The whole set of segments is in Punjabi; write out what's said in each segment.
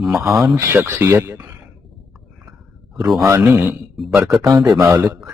ਮਹਾਨ ਸ਼ਖਸੀਅਤ, ਰੂਹਾਨੀ ਬਰਕਤਾਂ ਦੇ ਮਾਲਕ,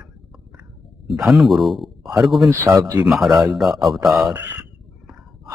ਧੰਨ ਗੁਰੂ ਹਰਗੋਬਿੰਦ ਸਾਹਿਬ ਜੀ ਮਹਾਰਾਜ ਦਾ ਅਵਤਾਰ,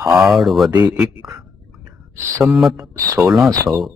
ਹਾੜ ਵਦੇ ਇੱਕ, ਸੰਮਤ 1600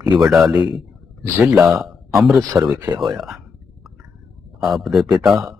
ਕੀ ਵਡਾਲੀ ਜ਼ਿਲ੍ਹਾ ਅੰਮ੍ਰਿਤਸਰ ਵਿਖੇ ਹੋਇਆ। ਆਪ ਦੇ ਪਿਤਾ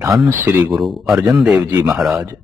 ਧੰਨ ਸ੍ਰੀ ਗੁਰੂ ਅਰਜਨ ਦੇਵ ਜੀ ਮਹਾਰਾਜ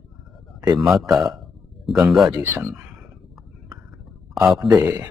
ਤੇ ਮਾਤਾ ਗੰਗਾ ਜੀ ਸਨ। ਆਪ ਦੇ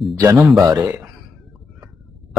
ਜਨਮ ਬਾਰੇ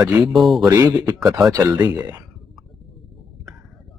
ਅਜੀਬੋ ਗਰੀਬ ਇੱਕ ਕਥਾ ਚੱਲਦੀ ਹੈ।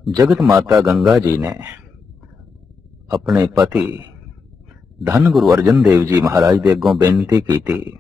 ਜਗਤ ਮਾਤਾ ਗੰਗਾ ਜੀ ਨੇ ਆਪਣੇ ਪਤੀ ਧੰਨ ਗੁਰੂ ਅਰਜਨ ਦੇਵ ਜੀ ਮਹਾਰਾਜ ਦੇ ਅੱਗੋਂ ਬੇਨਤੀ ਕੀਤੀ,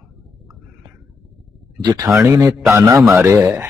ਜਿਠਾਣੀ ਨੇ ਤਾਨਾ ਮਾਰਿਆ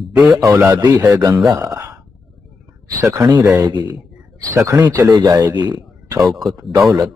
ਬੇ ਔਲਾਦੀ ਹੈ ਗੰਗਾ, ਸਖਣੀ ਰਹੇਗੀ, ਸਖਣੀ ਚਲੇ ਜਾਏਗੀ ਸ਼ੌਕਤ ਦੌਲਤ,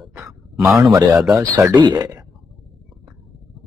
ਮਾਣ ਮਰਿਆਦਾ ਸਾਡੀ ਹੈ।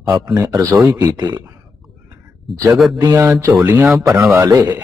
ਆਪਨੇ ਅਰਜ਼ੋਈ ਕੀਤੀ। ਜਗਤ ਦੀਆਂ ਝੋਲੀਆਂ ਭਰਨ ਵਾਲੇ,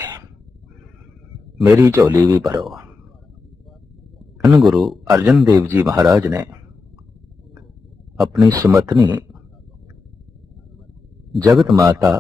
ਮੇਰੀ ਝੋਲੀ ਵੀ ਭਰੋ। ਧੰਨ ਗੁਰੂ ਅਰਜਨ ਦੇਵ ਜੀ ਮਹਾਰਾਜ ਨੇ ਆਪਣੀ ਸਮਤਨੀ ਜਗਤ ਮਾਤਾ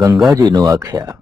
ਗੰਗਾ ਜੀ ਨੂੰ ਆਖਿਆ,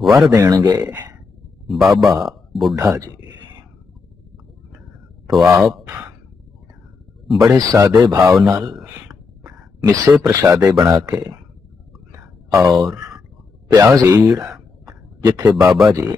ਵਰ ਦੇਣਗੇ ਬਾਬਾ ਬੁੱਢਾ ਜੀ। ਤੋ ਆਪ ਬੜੇ ਸਾਦੇ ਭਾਵ ਨਾਲ ਮਿੱਸੇ ਪ੍ਰਸ਼ਾਦੇ ਬਣਾ ਕੇ ਔਰ ਪਿਆਜ਼ ਈੜ ਜਿੱਥੇ ਬਾਬਾ ਜੀ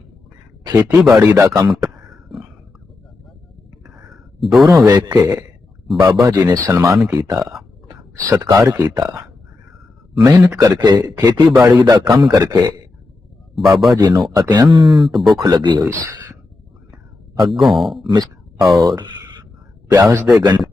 ਖੇਤੀਬਾੜੀ ਦਾ ਕੰਮ ਦੂਰੋਂ ਵੇਖ ਕੇ ਬਾਬਾ ਜੀ ਨੇ ਸਨਮਾਨ ਕੀਤਾ ਸਤਕਾਰ ਕੀਤਾ ਮਿਹਨਤ ਕਰਕੇ ਖੇਤੀਬਾੜੀ ਦਾ ਕੰਮ ਕਰਕੇ ਬਾਬਾ ਜੀ ਨੂੰ ਅਤਿਅੰਤ ਭੁੱਖ ਲੱਗੀ ਹੋਈ ਸੀ ਅੱਗੋਂ ਮਿਸ ਔਰ ਪਿਆਸ ਦੇ ਗੰਡ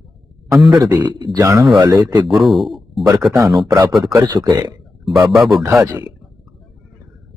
ਅੰਦਰ ਦੀ ਜਾਣਨ ਵਾਲੇ ਤੇ ਗੁਰੂ ਬਰਕਤਾਂ ਨੂੰ ਪ੍ਰਾਪਤ ਕਰ ਚੁੱਕੇ ਬਾਬਾ ਬੁੱਢਾ ਜੀ,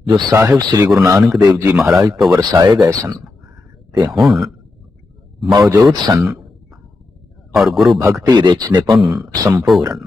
ਜੋ ਸਾਹਿਬ ਸ੍ਰੀ ਗੁਰੂ ਨਾਨਕ ਦੇਵ ਜੀ ਮਹਾਰਾਜ ਤੋਂ ਵਰਸਾਏ ਗਏ ਸਨ ਤੇ ਹੁਣ ਮੌਜੂਦ ਸਨ ਔਰ ਗੁਰੂ ਭਗਤੀ ਦੇ ਨਿਪੁੰਨ ਸੰਪੂਰਨ।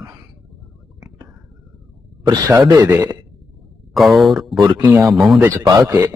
ਪ੍ਰਸ਼ਾਦੇ ਦੇ ਕੌਰ ਬੁਰਕੀਆਂ ਮੂੰਹ ਦੇ ਚ ਪਾ ਕੇ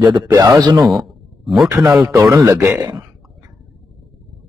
ਜਦ ਪਿਆਜ਼ ਨੂੰ ਮੁੱਠ ਨਾਲ ਤੋੜਨ ਲੱਗੇ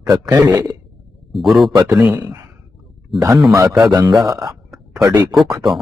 ਤਾਂ ਕਹੇ, ਗੁਰੂ ਪਤਨੀ ਧਨ ਮਾਤਾ ਗੰਗਾ, ਤੁਹਾਡੀ ਕੁੱਖ ਤੋਂ।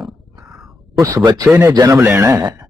ਉਸ ਬੱਚੇ ਨੇ ਜਨਮ ਲੈਣਾ ਹੈ,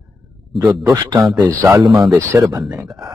ਜੋ ਦੁਸ਼ਟਾਂ ਤੇ ਜ਼ਾਲਮਾਂ ਦੇ ਸਿਰ ਬੰਨੇਗਾ।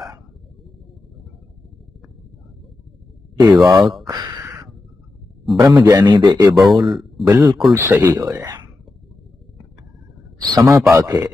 ਇਹ ਵਾਕ ਬ੍ਰਹਮ ਗਿਆਨੀ ਦੇ ਇਹ ਬੋਲ ਬਿਲਕੁਲ ਸਹੀ ਹੋਏ ਸਮਾਂ ਪਾ ਕੇ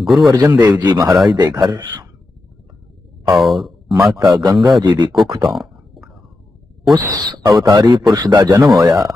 ਗੁਰੂ ਅਰਜਨ ਦੇਵ ਜੀ ਮਹਾਰਾਜ ਦੇ ਘਰ ਔਰ ਮਾਤਾ ਗੰਗਾ ਜੀ ਦੀ ਕੁੱਖ ਤੋਂ। ਉਸ ਅਵਤਾਰੀ ਪੁਰਸ਼ ਦਾ ਜਨਮ ਹੋਇਆ,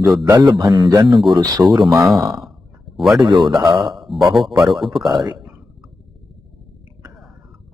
ਜੋ ਦਲ ਭੰਜਨ ਗੁਰ ਸੂਰਮਾ ਵਡ ਜੋਧਾ ਬਹੁ ਪਰ ਉਪਕਾਰੀ।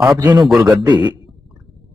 ਆਪ ਜੀ ਨੂੰ ਗੁਰਗੱਦੀ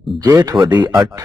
ਜੇਠਵਦੀ 8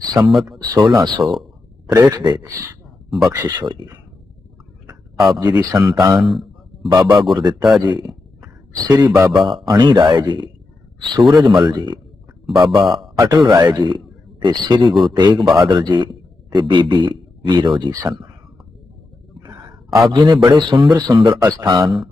ਸੰਮਤ 1663 ਦੇ ਵਿੱਚ ਬਖਸ਼ਿਸ਼ ਹੋਈ। ਆਪ ਜੀ ਦੀ ਸੰਤਾਨ ਬਾਬਾ ਗੁਰਦਿੱਤਾ ਜੀ, ਸ੍ਰੀ ਬਾਬਾ ਅਣੀ ਰਾਏ ਜੀ, ਸੂਰਜਮਲ ਜੀ, ਬਾਬਾ ਅਟਲ ਰਾਏ ਜੀ ਤੇ ਸ੍ਰੀ ਗੁਰੂ ਤੇਗ ਬਹਾਦਰ ਜੀ ਤੇ ਬੀਬੀ ਵੀਰੋ ਜੀ ਸਨ। ਆਪ ਜੀ ਨੇ ਬੜੇ ਸੁੰਦਰ ਸੁੰਦਰ ਅਸਥਾਨ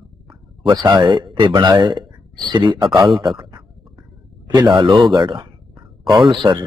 ਵਸਾਏ ਤੇ ਬਣਾਏ ਸ੍ਰੀ ਅਕਾਲ ਤਖਤ ਕਿਲਾ ਲੋਹਗੜ ਕੌਲਸਰ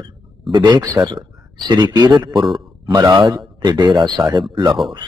ਵਿਵੇਕਸਰ ਸ੍ਰੀ ਕੀਰਤਪੁਰ ਮਹਾਰਾਜ ਤੇ ਡੇਰਾ ਸਾਹਿਬ ਲਾਹੌਰ।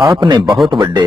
ਆਪ ਨੇ ਬਹੁਤ ਵੱਡੇ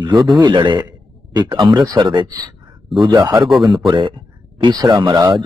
ਯੁੱਧ ਵੀ ਲੜੇ। ਇੱਕ ਅੰਮ੍ਰਿਤਸਰ ਵਿੱਚ, ਦੂਜਾ ਹਰਗੋਬਿੰਦਪੁਰੇ, ਤੀਸਰਾ ਮਹਾਰਾਜ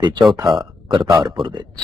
ਤੇ ਚੌਥਾ ਕਰਤਾਰਪੁਰ ਵਿੱਚ।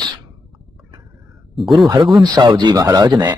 ਗੁਰੂ ਹਰਗੋਬਿੰਦ ਸਾਹਿਬ ਜੀ ਮਹਾਰਾਜ ਨੇ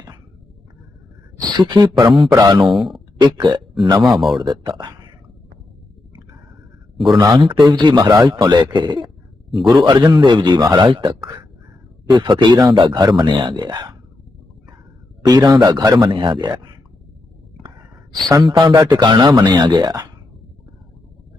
ਸਿੱਖੀ ਪਰੰਪਰਾ ਨੂੰ ਇੱਕ ਨਵਾਂ ਮੋੜ ਦਿੱਤਾ। ਗੁਰੂ ਨਾਨਕ ਦੇਵ ਜੀ ਮਹਾਰਾਜ ਤੋਂ ਲੈ ਕੇ ਗੁਰੂ ਅਰਜਨ ਦੇਵ ਜੀ ਮਹਾਰਾਜ ਤੱਕ ਇਹ ਫਕੀਰਾਂ ਦਾ ਘਰ ਮੰਨਿਆ ਗਿਆ। ਪੀਰਾਂ ਦਾ ਘਰ ਮੰਨਿਆ ਗਿਆ। ਸੰਤਾਂ ਦਾ ਟਿਕਾਣਾ ਮੰਨਿਆ ਗਿਆ।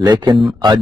ਲੇਕਿਨ ਅੱਜ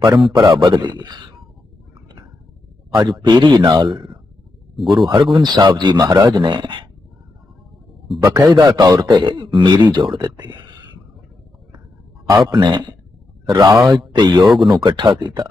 ਪਰੰਪਰਾ ਬਦਲੀ। ਅੱਜ ਪੀਰੀ ਨਾਲ ਗੁਰੂ ਹਰਗੋਬਿੰਦ ਸਾਹਿਬ ਜੀ ਮਹਾਰਾਜ ਨੇ ਬਕਾਇਦਾ ਤੌਰ ਤੇ ਮੇਰੀ ਜੋੜ ਦਿੱਤੀ। ਆਪ ਨੇ ਰਾਜ ਤੇ ਯੋਗ ਨੂੰ ਇਕੱਠਾ ਕੀਤਾ।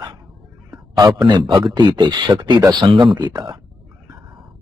ਆਪ ਨੇ ਭਗਤੀ ਤੇ ਸ਼ਕਤੀ ਦਾ ਸੰਗਮ ਕੀਤਾ।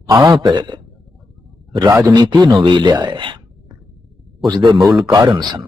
ਆਪ ਰਾਜਨੀਤੀ ਨੂੰ ਵੀ ਲਿਆਏ। ਉਸ ਦੇ ਮੂਲ ਕਾਰਨ ਸਨ।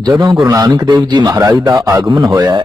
ਜਦੋਂ ਗੁਰੂ ਨਾਨਕ ਦੇਵ ਜੀ ਮਹਾਰਾਜ ਦਾ ਆਗਮਨ ਹੋਇਆ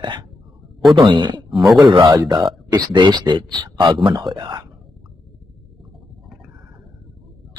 ਉਦੋਂ ਹੀ ਮੁਗਲ ਰਾਜ ਦਾ ਇਸ ਦੇਸ਼ ਦੇ ਵਿੱਚ ਆਗਮਨ ਹੋਇਆ।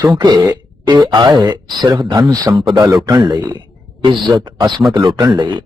ਕਿਉਂਕਿ ਇਹ ਆਏ ਸਿਰਫ ਧਨ ਸੰਪਦਾ ਲੁੱਟਣ ਲਈ, ਇੱਜ਼ਤ, ਅਸਮਤ ਲੁੱਟਣ ਲਈ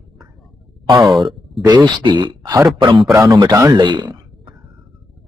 ਔਰ ਦੇਸ਼ ਦੀ ਹਰ ਪਰੰਪਰਾ ਨੂੰ ਮਿਟਾਉਣ ਲਈ,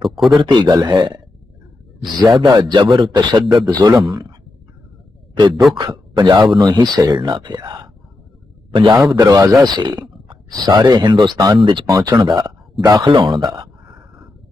ਤਾਂ ਕੁਦਰਤੀ ਗੱਲ ਹੈ, ਜ਼ਿਆਦਾ ਜ਼ਬਰ, ਤਸ਼ੱਦਦ, ਜ਼ੁਲਮ ਤੇ ਦੁੱਖ ਪੰਜਾਬ ਨੂੰ ਹੀ ਸਹਿੜਨਾ ਪਿਆ। ਪੰਜਾਬ ਦਰਵਾਜ਼ਾ ਸੀ ਸਾਰੇ ਹਿੰਦੁਸਤਾਨ ਵਿੱਚ ਪਹੁੰਚਣ ਦਾ, ਦਾਖਲ ਹੋਣ ਦਾ।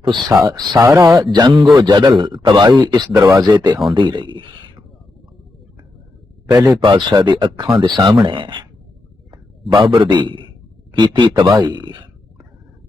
ਤੋ ਸਾਰਾ ਜੰਗੋ ਜਦਲ ਤਬਾਹੀ ਇਸ ਦਰਵਾਜ਼ੇ ਤੇ ਹੁੰਦੀ ਰਹੀ। ਪਹਿਲੇ ਪਾਤਸ਼ਾਹ ਦੀ ਅੱਖਾਂ ਦੇ ਸਾਹਮਣੇ ਬਾਬਰ ਦੀ ਕੀਤੀ ਤਬਾਹੀ,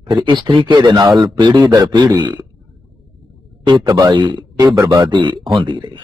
ਫਿਰ ਇਸ ਤਰੀਕੇ ਦੇ ਨਾਲ ਪੀੜੀ ਦਰ ਪੀੜੀ ਇਹ ਤਬਾਹੀ, ਇਹ ਬਰਬਾਦੀ ਹੁੰਦੀ ਰਹੀ।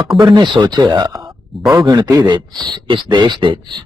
ਅਕਬਰ ਨੇ ਸੋਚਿਆ ਬਹੁ ਗਿਣਤੀ ਵਿੱਚ, ਇਸ ਦੇਸ਼ ਦੇ ਵਿੱਚ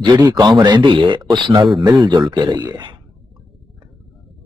ਜਿਹੜੀ ਕੌਮ ਰਹਿੰਦੀ ਏ, ਉਸ ਨਾਲ ਮਿਲ ਜੁਲ ਕੇ ਰਹੀਏ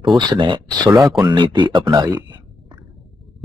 ਤਾਂ ਉਸ ਨੇ ਸੁਲ੍ਹਾ ਕੁਨ ਨੀਤੀ ਅਪਣਾਈ।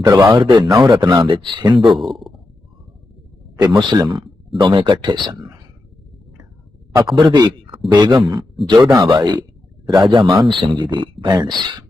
ਦਰਬਾਰ ਦੇ ਨੌ ਰਤਨਾਂ ਵਿੱਚ ਹਿੰਦੂ ਤੇ ਮੁਸਲਿਮ ਦੋਵੇਂ ਇਕੱਠੇ ਸਨ। ਅਕਬਰ ਦੀ ਇੱਕ ਬੇਗਮ ਜੋਧਾਬਾਈ ਰਾਜਾ ਮਾਨ ਸਿੰਘ ਜੀ ਦੀ ਭੈਣ ਸੀ।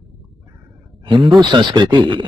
ਹਿੰਦੂ ਸੰਸਕ੍ਰਿਤੀ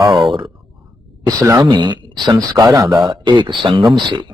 ਔਰ ਇਸਲਾਮੀ ਸੰਸਕਾਰਾਂ ਦਾ ਇੱਕ ਸੰਗਮ ਸੀ।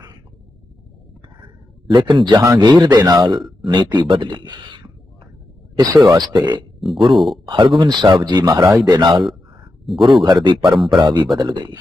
ਲੇਕਿਨ ਜਹਾਂਗੀਰ ਦੇ ਨਾਲ ਨੀਤੀ ਬਦਲੀ। ਇਸੇ ਵਾਸਤੇ ਗੁਰੂ ਹਰਗੋਬਿੰਦ ਸਾਹਿਬ ਜੀ ਮਹਾਰਾਜ ਦੇ ਨਾਲ ਗੁਰੂ ਘਰ ਦੀ ਪਰੰਪਰਾ ਵੀ ਬਦਲ ਗਈ।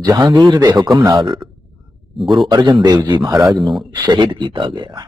ਜਹਾਂਗੀਰ ਦੇ ਹੁਕਮ ਨਾਲ ਗੁਰੂ ਅਰਜਨ ਦੇਵ ਜੀ ਮਹਾਰਾਜ ਨੂੰ ਸ਼ਹੀਦ ਕੀਤਾ ਗਿਆ।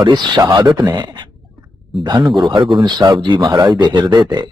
ਔਰ ਇਸ ਸ਼ਹਾਦਤ ਨੇ ਧੰਨ ਗੁਰੂ ਹਰਗੋਬਿੰਦ ਸਾਹਿਬ ਜੀ ਮਹਾਰਾਜ ਦੇ ਹਿਰਦੇ ਤੇ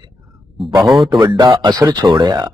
ਬਹੁਤ ਵੱਡਾ ਅਸਰ ਛੋੜਿਆ।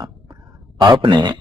ਆਪਨੇ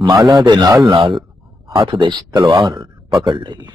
ਮਾਲਾ ਦੇ ਨਾਲ ਨਾਲ ਹੱਥ ਦੇ ਤਲਵਾਰ ਪਕੜ ਲਈ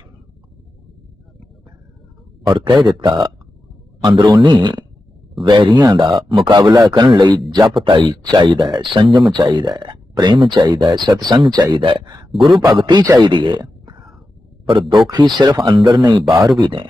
ਔਰ ਕਹਿ ਦਿੱਤਾ ਅੰਦਰੂਨੀ ਵੈਰੀਆਂ ਦਾ ਮੁਕਾਬਲਾ ਕਰਨ ਲਈ ਜਪ ਤਾਈ ਚਾਹੀਦਾ ਹੈ ਸੰਜਮ ਚਾਹੀਦਾ ਹੈ ਪ੍ਰੇਮ ਚਾਹੀਦਾ ਹੈ ਸਤਸੰਗ ਚਾਹੀਦਾ ਹੈ ਗੁਰੂ ਭਗਤੀ ਚਾਹੀਦੀ ਹੈ ਪਰ ਦੋਖੀ ਸਿਰਫ ਅੰਦਰ ਨਹੀਂ ਬਾਹਰ ਵੀ ਨੇ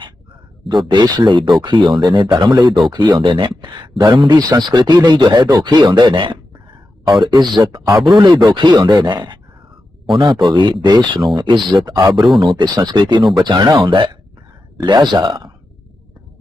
ਜੋ ਦੇਸ਼ ਲਈ ਦੋਖੀ ਆਉਂਦੇ ਨੇ ਧਰਮ ਲਈ ਦੋਖੀ ਆਉਂਦੇ ਨੇ ਧਰਮ ਦੀ ਸੰਸਕ੍ਰਿਤੀ ਲਈ ਜੋ ਹੈ ਦੋਖੀ ਆਉਂਦੇ ਨੇ ਔਰ ਇੱਜ਼ਤ ਆਬਰੂ ਲਈ ਦੋਖੀ ਆਉਂਦੇ ਨੇ ਉਹਨਾਂ ਤੋਂ ਵੀ ਦੇਸ਼ ਨੂੰ, ਇੱਜ਼ਤ, ਆਬਰੂ ਨੂੰ ਤੇ ਸੰਸਕ੍ਰਿਤੀ ਨੂੰ ਬਚਾਉਣਾ ਹੁੰਦਾ ਹੈ। ਲਿਆਜ਼ਾ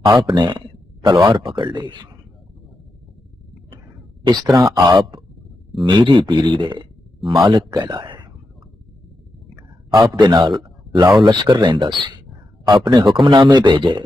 ਆਪ ਨੇ ਤਲਵਾਰ ਪਕੜ ਲਈ। ਇਸ ਤਰ੍ਹਾਂ ਆਪ ਮੇਰੀ ਪੀਰੀ ਦੇ ਮਾਲਕ ਕਹਿਲਾਏ। ਆਪ ਦੇ ਨਾਲ ਲਾਓ ਲਸ਼ਕਰ ਰਹਿੰਦਾ ਸੀ। ਆਪਨੇ ਹੁਕਮਨਾਮੇ ਭੇਜੇ।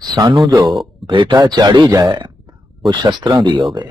ਸਾਨੂੰ ਜੋ ਭੇਟਾ ਚਾੜੀ ਜਾਏ, ਉਹ ਸ਼ਸਤਰਾਂ ਦੀ ਹੋਵੇ,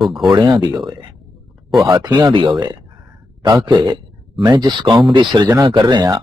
ਉਹ ਘੋੜਿਆਂ ਦੀ ਹੋਵੇ, ਉਹ ਹਾਥੀਆਂ ਦੀ ਹੋਵੇ, ਤਾਂ ਕਿ ਮੈਂ ਜਿਸ ਕੌਮ ਦੀ ਸਿਰਜਣਾ ਕਰ ਰਿਹਾ,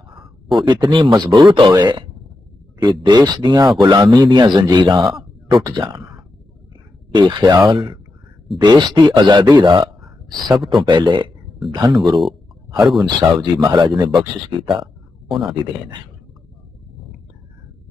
ਉਹ ਇਤਨੀ ਮਜ਼ਬੂਤ ਹੋਵੇ ਕਿ ਦੇਸ਼ ਦੀਆਂ ਗੁਲਾਮੀ ਦੀਆਂ ਜ਼ੰਜੀਰਾਂ ਟੁੱਟ ਜਾਣ। ਇਹ ਖਿਆਲ ਦੇਸ਼ ਦੀ ਆਜ਼ਾਦੀ ਦਾ ਸਭ ਤੋਂ ਪਹਿਲੇ ਧੰਨ ਗੁਰੂ ਹਰਗੋਬਿੰਦ ਸਾਹਿਬ ਜੀ ਮਹਾਰਾਜ ਨੇ ਬਖਸ਼ਿਸ਼ ਕੀਤਾ, ਉਹਨਾਂ ਦੀ ਦੇਣ ਹੈ।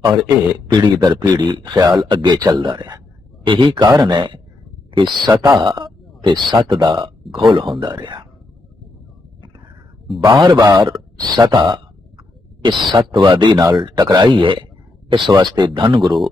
ਔਰ ਇਹ ਪੀੜੀ ਦਰ ਪੀੜੀ ਖਿਆਲ ਅੱਗੇ ਚੱਲਦਾ ਰਿਹਾ। ਇਹੀ ਕਾਰਨ ਹੈ ਕਿ ਸਤਾ ਤੇ ਸਤ ਦਾ ਘੋਲ ਹੁੰਦਾ ਰਿਹਾ। ਬਾਰ-ਬਾਰ ਸਤਾ ਇਸ ਸਤਵਾਦੀ ਨਾਲ ਟਕਰਾਈ ਹੈ ਇਸ ਵਾਸਤੇ ਧੰਨ ਗੁਰੂ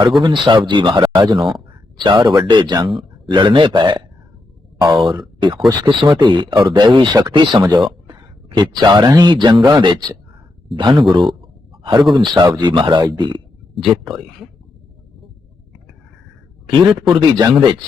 ਹਰਗੋਬਿੰਦ ਸਾਹਿਬ ਜੀ ਮਹਾਰਾਜ ਨੂੰ ਚਾਰ ਵੱਡੇ ਜੰਗ ਲੜਨੇ ਪਏ ਔਰ ਇਹ ਖੁਸ਼ਕਿਸਮਤੀ ਔਰ ਦੇਵੀ ਸ਼ਕਤੀ ਸਮਝੋ ਕਿ ਚਾਰਾਂ ਹੀ ਜੰਗਾਂ ਵਿੱਚ ਧੰਨ ਗੁਰੂ ਹਰਗੋਬਿੰਦ ਸਾਹਿਬ ਜੀ ਮਹਾਰਾਜ ਦੀ ਜਿੱਤ ਹੋਈ। ਕੀਰਤਪੁਰ ਦੀ ਜੰਗ ਵਿੱਚ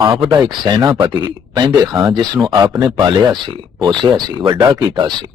ਆਪ ਦਾ ਇੱਕ ਸੈਨਾਪਤੀ ਪੈਂਦੇ ਹਾਂ ਜਿਸ ਨੂੰ ਆਪ ਨੇ ਪਾਲਿਆ ਸੀ, ਪੋਸਿਆ ਸੀ, ਵੱਡਾ ਕੀਤਾ ਸੀ।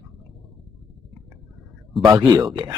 ਬਾਗੀ ਹੋ ਗਿਆ।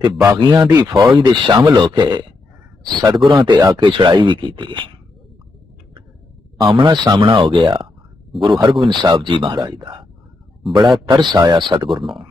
ਤੇ ਬਾਗੀਆਂ ਦੀ ਫੌਜ ਦੇ ਸ਼ਾਮਲ ਹੋ ਕੇ ਸਤਗੁਰਾਂ ਤੇ ਆ ਕੇ ਚੜਾਈ ਵੀ ਕੀਤੀ। ਆਮਣਾ ਸਾਹਮਣਾ ਹੋ ਗਿਆ ਗੁਰੂ ਹਰਗੋਬਿੰਦ ਸਾਹਿਬ ਜੀ ਮਹਾਰਾਜ ਦਾ। ਬੜਾ ਤਰਸ ਆਇਆ ਸਤਗੁਰ ਨੂੰ।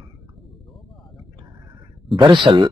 ਦਰਸਲ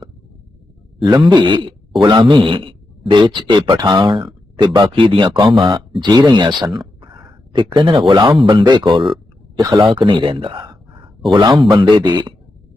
ਲੰਬੀ ਗੁਲਾਮੀ ਦੇ ਵਿੱਚ ਇਹ ਪਠਾਨ ਤੇ ਬਾਕੀ ਦੀਆਂ ਕੌਮਾਂ ਜੀ ਰਹੀਆਂ ਸਨ ਤੇ ਕਹਿੰਦੇ ਨੇ ਗੁਲਾਮ ਬੰਦੇ ਕੋਲ اخلاق ਨਹੀਂ ਰਹਿੰਦਾ ਗੁਲਾਮ ਬੰਦੇ ਦੀ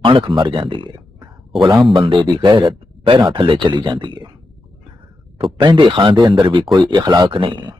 ਅਣਖ ਮਰ ਜਾਂਦੀ ਹੈ ਗੁਲਾਮ ਬੰਦੇ ਦੀ ਗੈਰਤ ਪੈਰਾਂ ਥੱਲੇ ਚਲੀ ਜਾਂਦੀ ਹੈ तो ਪੈਂਦੇ ਖਾਂ ਦੇ ਅੰਦਰ ਵੀ ਕੋਈ اخلاق ਨਹੀਂ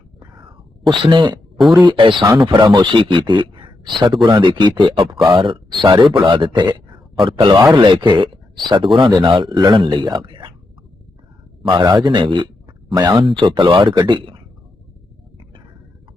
ਉਸਨੇ ਪੂਰੀ ਐਸਾਨ ਫਰਾਮੋਸ਼ੀ ਕੀਤੀ ਸਤਗੁਰਾਂ ਦੇ ਕੀਤੇ ਉਪਕਾਰ ਸਾਰੇ ਭੁਲਾ ਦਿੱਤੇ ਔਰ ਤਲਵਾਰ ਲੈ ਕੇ ਸਤਗੁਰਾਂ ਦੇ ਨਾਲ ਲੜਨ ਲਈ ਆ ਗਿਆ ਮਹਾਰਾਜ ਨੇ ਵੀ ਮਿਆਨ ਚੋਂ ਤਲਵਾਰ ਕੱਢੀ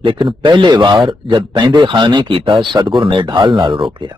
ਲੇਕਿਨ ਪਹਿਲੇ ਵਾਰ ਜਦ ਪੈਂਦੇ ਖਾਂ ਨੇ ਕੀਤਾ ਸਤਗੁਰ ਨੇ ਢਾਲ ਨਾਲ ਰੋਕਿਆ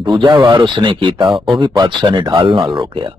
ਦੂਜਾ ਵਾਰ ਉਸਨੇ ਕੀਤਾ ਉਹ ਵੀ ਪਾਤਸ਼ਾਹ ਨੇ ਢਾਲ ਨਾਲ ਰੋਕਿਆ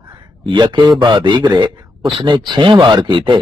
ਯਕੇ ਬਾਦੀਗਰੇ ਉਸਨੇ 6 ਵਾਰ ਕੀਤੇ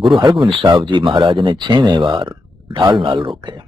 ਗੁਰੂ ਹਰਗੋਬਿੰਦ ਸਾਹਿਬ ਜੀ ਮਹਾਰਾਜ ਨੇ 6ਵੇਂ ਵਾਰ ਢਾਲ ਨਾਲ ਰੋਕੇ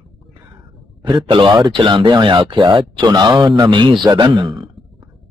ਫਿਰ ਤਲਵਾਰ ਚਲਾਉਂਦਿਆਂ ਹੋਇਆ ਆਖਿਆ ਚੁਨਾ ਨਮੀ ਜ਼ਦਨ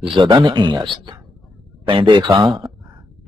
ਜ਼ਦਨ ਹੀ ਅਸਤ ਪੈਂਦੇ ਖਾਂ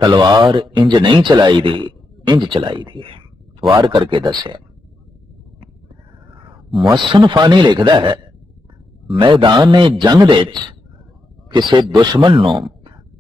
ਤਲਵਾਰ ਇੰਜ ਨਹੀਂ ਚਲਾਈ ਦੀ, ਇੰਜ ਚਲਾਈ ਦੀ ਹੈ। ਵਾਰ ਕਰਕੇ ਦੱਸਿਆ, ਮੁਹਸਨ ਫਾਨੀ ਲਿਖਦਾ ਹੈ, ਮੈਦਾਨ ਜੰਗ ਦੇ ਵਿੱਚ ਕਿਸੇ ਦੁਸ਼ਮਣ ਨੂੰ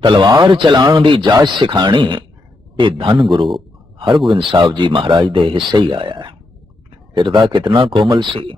ਤਲਵਾਰ ਚਲਾਉਣ ਦੀ ਜਾਚ ਸਿਖਾਣੀ, ਇਹ ਧੰਨ ਗੁਰੂ ਹਰਗੋਬਿੰਦ ਸਾਹਿਬ ਜੀ ਮਹਾਰਾਜ ਦੇ ਹਿੱਸੇ ਹੀ ਆਇਆ ਹੈ ਹਿਰਦਾ ਕਿਤਨਾ ਕੋਮਲ ਸੀ,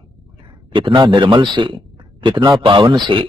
ਕਿਤਨਾ ਨਿਰਮਲ ਸੀ, ਕਿਤਨਾ ਪਾਵਨ ਸੀ,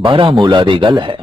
ਬਾਰਾ ਮੂਲਾ ਦੀ ਗੱਲ ਹੈ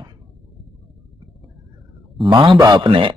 ਮਾਂ-ਬਾਪ ਨੇ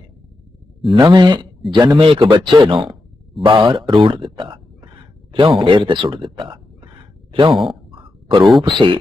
ਨਵੇਂ ਜਨਮੇ ਇੱਕ ਬੱਚੇ ਨੂੰ ਬਾਹਰ ਰੂੜ ਦਿੱਤਾ। ਕਿਉਂ? ਢੇਰ ਤੇ ਸੁੱਟ ਦਿੱਤਾ। ਕਿਉਂ? ਕਰੂਪ ਸੀ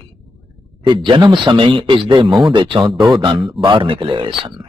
ਤੇ ਜਨਮ ਸਮੇਂ ਹੀ ਇਸ ਦੇ ਮੂੰਹ ਦੇ ਚੋਂ ਦੋ ਦੰਦ ਬਾਹਰ ਨਿਕਲੇ ਹੋਏ ਸਨ।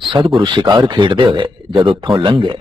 ਸਤਿਗੁਰੂ ਸ਼ਿਕਾਰ ਖੇਡਦੇ ਹੋਏ ਜਦ ਉੱਥੋਂ ਲੰਘੇ,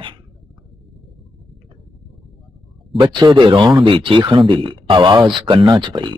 ਬੱਚੇ ਦੇ ਰੋਣ ਦੀ ਚੀਖਣ ਦੀ ਆਵਾਜ਼ ਕੰਨਾਂ 'ਚ ਪਈ।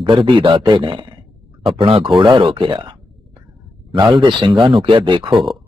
ਦਰਦੀ ਦਾਤੇ ਨੇ ਆਪਣਾ ਘੋੜਾ ਰੋਕਿਆ। ਨਾਲ ਦੇ ਸਿੰਘਾਂ ਨੂੰ ਕਿਹਾ, ਦੇਖੋ,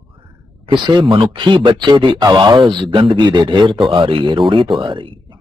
ਕਿਸੇ ਮਨੁੱਖੀ ਬੱਚੇ ਦੀ ਆਵਾਜ਼ ਗੰਦਗੀ ਦੇ ਢੇਰ ਤੋਂ ਆ ਰਹੀ ਹੈ ਰੂੜੀ ਤੋਂ ਆ ਰਹੀ ਹੈ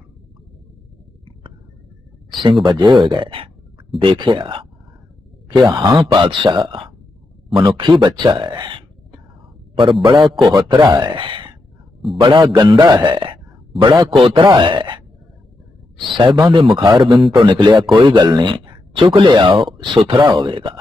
ਸਿੰਘ ਬਜੇ ਹੋਏ ਗਏ। ਦੇਖਿਆ ਕਿ ਹਾਂ, ਪਾਤਸ਼ਾਹ, ਮਨੁੱਖੀ ਬੱਚਾ ਹੈ, ਪਰ ਬੜਾ ਕੋਹਤਰਾ ਹੈ, ਬੜਾ ਗੰਦਾ ਹੈ, ਬੜਾ ਕੋਤਰਾ ਹੈ। ਸਾਹਿਬਾਂ ਦੇ ਮੁਖਾਰਬਿੰਦ ਤੋਂ ਨਿਕਲਿਆ ਕੋਈ ਗੱਲ ਨਹੀਂ। ਚੁੱਕ ਲਿਆਓ ਸੁਥਰਾ ਹੋਵੇਗਾ।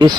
ਇਸ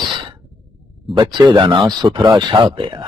ਬੱਚੇ ਦਾ ਨਾਂ ਸੁਥਰਾ ਸ਼ਾਹ ਪਿਆ।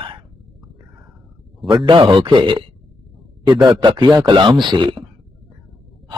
ਵੱਡਾ ਹੋ ਕੇ ਇਹਦਾ ਤਕੀਆ ਕਲਾਮ ਸੀ,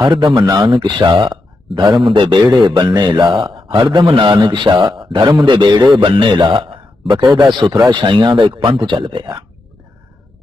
ਹਰਦਮ ਨਾਨਕ ਸ਼ਾਹ ਧਰਮ ਦੇ ਬੇੜੇ ਬੰਨੇ ਲਾ, ਹਰਦਮ ਨਾਨਕ ਸ਼ਾਹ ਧਰਮ ਦੇ ਬੇੜੇ ਬੰਨੇ ਲਾ, ਬਕਾਇਦਾ ਸੁਥਰਾ ਸ਼ਾਈਆਂ ਦਾ ਇੱਕ ਪੰਥ ਚੱਲ ਪਿਆ,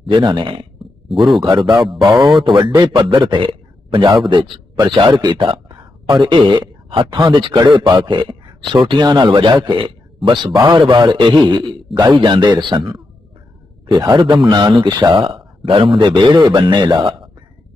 ਜਿਨ੍ਹਾਂ ਨੇ ਗੁਰੂ ਘਰ ਦਾ ਬਹੁਤ ਵੱਡੇ ਪੱਧਰ ਤੇ ਪੰਜਾਬ ਦੇ ਵਿੱਚ ਪ੍ਰਚਾਰ ਕੀਤਾ ਔਰ ਇਹ ਹੱਥਾਂ ਦੇ ਵਿੱਚ ਕੜੇ ਪਾ ਕੇ, ਸੋਟੀਆਂ ਨਾਲ ਵਜਾ ਕੇ ਬਸ ਬਾਰ-ਬਾਰ ਇਹੀ ਗਾਈ ਜਾਂਦੇ ਰਸਨ। ਕਿ ਹਰਦਮ ਨਾਨਕ ਸ਼ਾਹ ਧਰਮ ਦੇ ਬੇੜੇ ਬੰਨੇ ਲਾ।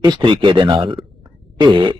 ਇਸ ਤਰੀਕੇ ਦੇ ਨਾਲ ਇਹ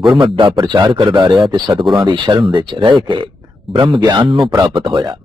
ਗੁਰਮਤ ਦਾ ਪ੍ਰਚਾਰ ਕਰਦਾ ਰਿਹਾ ਤੇ ਸਤਿਗੁਰਾਂ ਦੀ ਸ਼ਰਨ ਵਿੱਚ ਰਹਿ ਕੇ ਬ੍ਰਹਮ ਗਿਆਨ ਨੂੰ ਪ੍ਰਾਪਤ ਹੋਇਆ।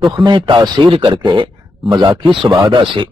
ਤੁਖਮੇ ਤਾਸੀਰ ਕਰਕੇ ਮਜ਼ਾਕੀ ਸੁਭਾਅ ਦਾ ਸੀ।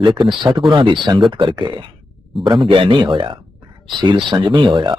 ਲੇਕਿਨ ਸਤਿਗੁਰਾਂ ਦੀ ਸੰਗਤ ਕਰਕੇ ਬ੍ਰਹਮ ਗਿਆਨੀ ਹੋਇਆ, ਸੀਲ ਸੰਜਮੀ ਹੋਇਆ,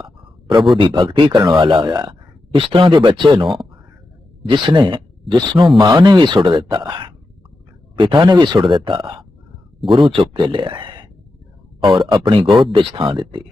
ਪ੍ਰਭੂ ਦੀ ਭਗਤੀ ਕਰਨ ਵਾਲਾ ਹੋਇਆ। ਇਸ ਤਰ੍ਹਾਂ ਦੇ ਬੱਚੇ ਨੂੰ ਜਿਸਨੇ ਜਿਸ ਨੂੰ ਮਾਂ ਨੇ ਵੀ ਸੁੱਟ ਦਿੱਤਾ, ਪਿਤਾ ਨੇ ਵੀ ਸੁੱਟ ਦਿੱਤਾ, ਗੁਰੂ ਚੁੱਕ ਕੇ ਲਿਆ ਹੈ ਔਰ ਆਪਣੀ ਗੋਦ ਵਿੱਚ ਥਾਂ ਦਿੱਤੀ।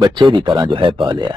ਬੱਚੇ ਦੀ ਤਰ੍ਹਾਂ ਜੋ ਹੈ ਪਾ ਲਿਆ।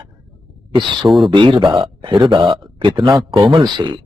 ਇਸ ਸੂਰਬੀਰ ਦਾ ਹਿਰਦਾ ਕਿਤਨਾ ਕੋਮਲ ਸੀ,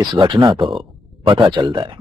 ਇਸ ਘਟਨਾ ਤੋਂ ਪਤਾ ਚੱਲਦਾ ਹੈ।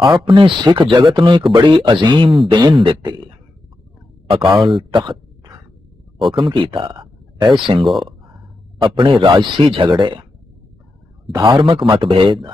ਆਪਨੇ ਸਿੱਖ ਜਗਤ ਨੂੰ ਇੱਕ ਬੜੀ ਅਜ਼ੀਮ ਦੇਣ ਦਿੱਤੀ। ਅਕਾਲ ਤਖਤ ਹੁਕਮ ਕੀਤਾ, ਐ ਸਿੰਘੋ, ਆਪਣੇ ਰਾਜਸੀ ਝਗੜੇ, ਧਾਰਮਿਕ ਮਤਭੇਦ,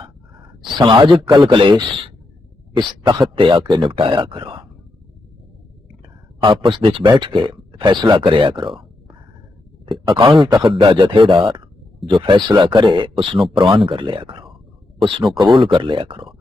ਸਮਾਜਿਕ ਕਲਕਲੇਸ਼ ਇਸ ਤਖਤ ਤੇ ਆ ਕੇ ਨਿਪਟਾਇਆ ਕਰੋ। ਆਪਸ ਵਿੱਚ ਬੈਠ ਕੇ ਫੈਸਲਾ ਕਰਿਆ ਕਰੋ ਤੇ ਅਕਾਲ ਤਖਤ ਦਾ ਜਥੇਦਾਰ ਜੋ ਫੈਸਲਾ ਕਰੇ ਉਸ ਨੂੰ ਪ੍ਰਵਾਨ ਕਰ ਲਿਆ ਕਰੋ ਉਸ ਨੂੰ ਕਬੂਲ ਕਰ ਲਿਆ ਕਰੋ।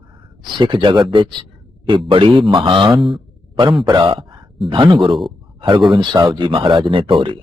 ਸਿੱਖ ਜਗਤ ਵਿੱਚ ਇਹ ਬੜੀ ਮਹਾਨ ਪਰੰਪਰਾ ਧੰਨ ਗੁਰੂ ਹਰਗੋਬਿੰਦ ਸਾਹਿਬ ਜੀ ਮਹਾਰਾਜ ਨੇ ਤੋਰੀ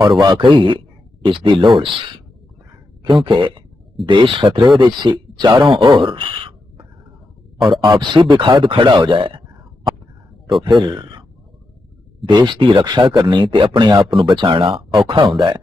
ਔਰ ਵਾਕਈ ਇਸ ਦੀ ਲੋੜ ਸੀ, ਕਿਉਂਕਿ ਦੇਸ਼ ਖਤਰੇ ਵਿੱਚ ਸੀ ਚਾਰੋਂ ओर ਔਰ ਆਪਸੀ ਵਿਖਾਦ ਖੜਾ ਹੋ ਜਾਏ, ਤਾਂ ਫਿਰ ਦੇਸ਼ ਦੀ ਰੱਖਿਆ ਕਰਨੀ ਤੇ ਆਪਣੇ ਆਪ ਨੂੰ ਬਚਾਉਣਾ ਔਖਾ ਹੁੰਦਾ ਹੈ।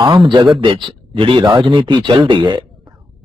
ਆਮ ਜਗਤ ਵਿੱਚ ਜਿਹੜੀ ਰਾਜਨੀਤੀ ਚੱਲਦੀ ਹੈ,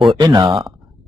ਉਹ ਇਹਨਾਂ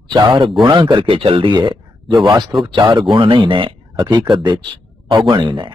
ਚਾਰ ਗੁਣਾ ਕਰਕੇ ਚੱਲਦੀ ਹੈ, ਜੋ ਵਾਸਤਵਿਕ ਚਾਰ ਗੁਣ ਨਹੀਂ ਨੇ, ਹਕੀਕਤ ਵਿੱਚ ਔਗਣ ਹੀ ਨੇ।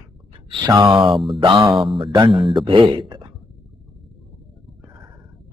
ਸ਼ਾਮ, ਦਾਮ ਡੰਡ ਭੇਦ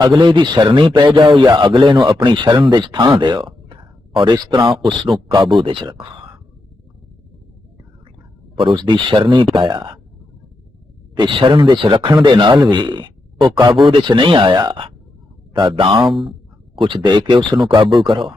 ਅਗਲੇ ਦੀ ਸ਼ਰਣੀ ਪੈ ਜਾਓ ਜਾਂ ਅਗਲੇ ਨੂੰ ਆਪਣੀ ਸ਼ਰਨ ਦੇ ਥਾਂ ਦਿਓ ਔਰ ਇਸ ਤਰ੍ਹਾਂ ਉਸ ਨੂੰ ਕਾਬੂ ਵਿੱਚ ਰੱਖੋ। ਪਰ ਉਸ ਦੀ ਸ਼ਰਣੀ ਪਾਇਆ ਤੇ ਸ਼ਰਨ ਵਿੱਚ ਰੱਖਣ ਦੇ ਨਾਲ ਵੀ ਉਹ ਕਾਬੂ ਵਿੱਚ ਨਹੀਂ ਆਇਆ ਤਾਂ ਦਾਮ ਕੁਝ ਦੇ ਕੇ ਉਸ ਨੂੰ ਕਾਬੂ ਕਰੋ।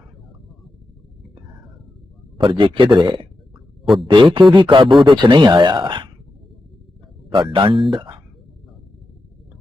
ਪਰ ਜੇ ਕਿਧਰੇ ਉਹ ਦੇ ਕੇ ਵੀ ਕਾਬੂ ਵਿੱਚ ਨਹੀਂ ਆਇਆ ਤਾਂ ਦੰਡ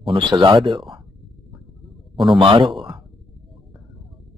ਉਹਨੂੰ ਸਜ਼ਾ ਦਿਓ, ਉਹਨੂੰ ਮਾਰੋ।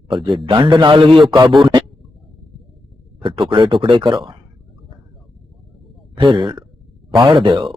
ਪਰ ਜੇ ਡੰਡ ਨਾਲ ਵੀ ਉਹ ਕਾਬੂ ਨਹੀਂ, ਫਿਰ ਟੁਕੜੇ ਟੁਕੜੇ ਕਰੋ। ਫਿਰ ਪਾੜ ਦਿਓ,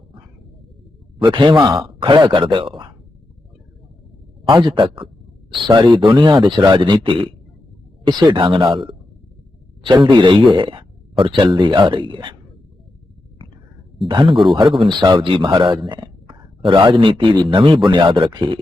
ਵਖੇਵਾ ਖੜਾ ਕਰ ਦਿਓ। ਅੱਜ ਤੱਕ ਸਾਰੀ ਦੁਨੀਆ ਦੇ ਰਾਜਨੀਤੀ ਇਸੇ ਢੰਗ ਨਾਲ ਚਲਦੀ ਰਹੀ ਹੈ ਔਰ ਚੱਲਦੀ ਆ ਰਹੀ ਹੈ। ਧੰਨ ਗੁਰੂ ਹਰਗੋਬਿੰਦ ਸਾਹਿਬ ਜੀ ਮਹਾਰਾਜ ਨੇ ਰਾਜਨੀਤੀ ਦੀ ਨਵੀਂ ਬੁਨਿਆਦ ਰੱਖੀ।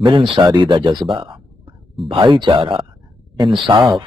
ਮਿਲਨਸਾਰੀ ਦਾ ਜਜ਼ਬਾ, ਭਾਈਚਾਰਾ, ਇਨਸਾਫ,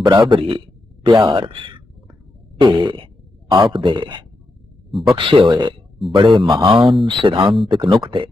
ਬਰਾਬਰੀ, ਪਿਆਰ। ਇਹ ਆਪ ਦੇ ਬਖਸ਼ੇ ਹੋਏ ਬੜੇ ਮਹਾਨ ਸਿਧਾਂਤਿਕ ਨੁਕਤੇ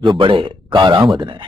ਜੋ ਬੜੇ ਕਾਰਾਮਦ ਨੇ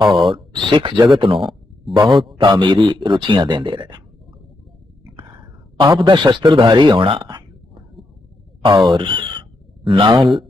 ਔਰ ਸਿੱਖ ਜਗਤ ਨੂੰ ਬਹੁਤ ਤਾਮੀਰੀ ਰੁਚੀਆਂ ਦਿੰਦੇ ਰਹੇ। ਆਪ ਦਾ ਸ਼ਸਤਰਧਾਰੀ ਹੋਣਾ ਔਰ ਨਾਲ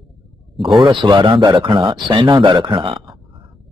ਘੋੜਾ ਸਵਾਰਾਂ ਦਾ ਰੱਖਣਾ, ਸੈਨਾ ਦਾ ਰੱਖਣਾ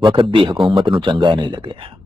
ਵਕਤ ਦੀ ਹਕੂਮਤ ਨੂੰ ਚੰਗਾ ਨਹੀਂ ਲੱਗਿਆ।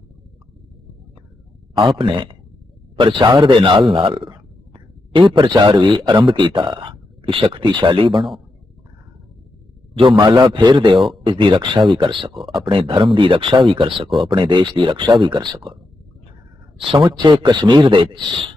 ਆਪ ਨੇ ਪ੍ਰਚਾਰ ਦੇ ਨਾਲ ਨਾਲ ਇਹ ਪ੍ਰਚਾਰ ਵੀ ਆਰੰਭ ਕੀਤਾ ਕਿ ਸ਼ਕਤੀਸ਼ਾਲੀ ਬਣੋ। ਜੋ ਮਾਲਾ ਫੇਰ ਦਿਓ, ਇਸ ਦੀ ਰੱਖਿਆ ਵੀ ਕਰ ਸਕੋ। ਆਪਣੇ ਧਰਮ ਦੀ ਰੱਖਿਆ ਵੀ ਕਰ ਸਕੋ। ਆਪਣੇ ਦੇਸ਼ ਦੀ ਰੱਖਿਆ ਵੀ ਕਰ ਸਕੋ। ਸਮੁੱਚੇ ਕਸ਼ਮੀਰ ਦੇ ਵਿੱਚ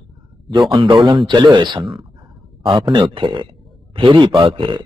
ਜੋ ਅੰਦੋਲਨ ਚਲੇ ਹੋਏ ਸਨ, ਆਪਨੇ ਉੱਥੇ ਫੇਰੀ ਪਾ ਕੇ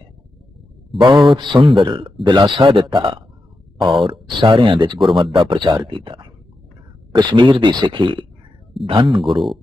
ਬਹੁਤ ਸੁੰਦਰ ਦਿਲਾਸਾ ਦਿੱਤਾ ਔਰ ਸਾਰਿਆਂ ਦੇ ਵਿੱਚ ਗੁਰਮਤ ਦਾ ਪ੍ਰਚਾਰ ਕੀਤਾ। ਕਸ਼ਮੀਰ ਦੀ ਸਿੱਖੀ ਧੰਨ ਗੁਰੂ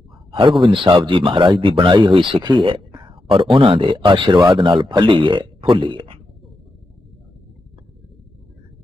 ਹਰਗੋਬਿੰਦ ਸਾਹਿਬ ਜੀ ਮਹਾਰਾਜ ਦੀ ਬਣਾਈ ਹੋਈ ਸਿੱਖੀ ਹੈ ਔਰ ਉਹਨਾਂ ਦੇ ਆਸ਼ੀਰਵਾਦ ਨਾਲ ਫਲੀ ਹੈ, ਫੁੱਲੀ ਹੈ।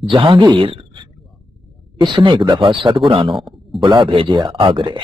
ਜਹਾਂਗੀਰ ਇਸਨੇ ਇੱਕ ਦਫਾ ਸਤਿਗੁਰਾਂ ਨੂੰ ਬੁਲਾ ਭੇਜਿਆ ਆਗਰੇ।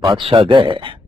ਬਾਦਸ਼ਾਹ ਗਏ।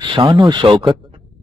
ਸ਼ਾਨੋ ਸ਼ੌਕਤ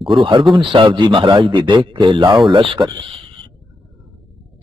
ਗੁਰੂ ਹਰਗੋਬਿੰਦ ਸਾਹਿਬ ਜੀ ਮਹਾਰਾਜ ਦੀ ਦੇਖ ਕੇ ਲਾਓ ਲਸ਼ਕਰ।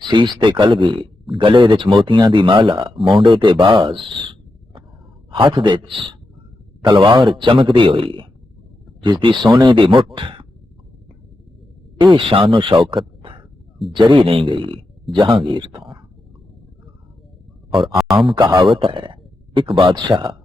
ਸੀਸ ਤੇ ਕਲਗੀ, ਗਲੇ ਵਿੱਚ ਮੋਤੀਆਂ ਦੀ ਮਾਲਾ, ਮੋਢੇ ਤੇ ਬਾਜ਼। ਹੱਥ ਵਿੱਚ ਤਲਵਾਰ ਚਮਕਦੀ ਹੋਈ, ਜਿਸ ਦੀ ਸੋਨੇ ਦੀ ਮੁੱਠ। ਇਹ ਸ਼ਾਨੋ ਸ਼ੌਕਤ ਜਰੀ ਨਹੀਂ ਗਈ ਜਹਾਂਗੀਰ ਤੋਂ। ਔਰ ਆਮ ਕਹਾਵਤ ਹੈ, ਇੱਕ ਬਾਦਸ਼ਾਹ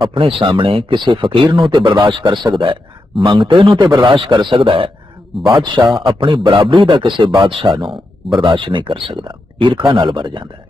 ਆਪਣੇ ਸਾਹਮਣੇ ਕਿਸੇ ਫਕੀਰ ਨੂੰ ਤੇ ਬਰਦਾਸ਼ਤ ਕਰ ਸਕਦਾ ਹੈ, ਮੰਗਤੇ ਨੂੰ ਤੇ ਬਰਦਾਸ਼ਤ ਕਰ ਸਕਦਾ ਹੈ, ਬਾਦਸ਼ਾਹ ਆਪਣੀ ਬਰਾਬਰੀ ਦਾ ਕਿਸੇ ਬਾਦਸ਼ਾਹ ਨੂੰ ਬਰਦਾਸ਼ਤ ਨਹੀਂ ਕਰ ਸਕਦਾ, ਈਰਖਾ ਨਾਲ ਭਰ ਜਾਂਦਾ ਹੈ।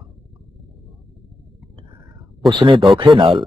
ਉਸਨੇ ਧੋਖੇ ਨਾਲ